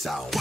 sound.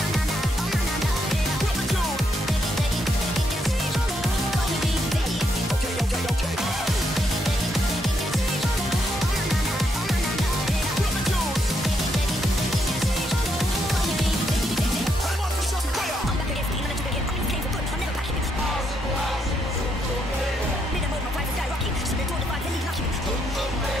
From the man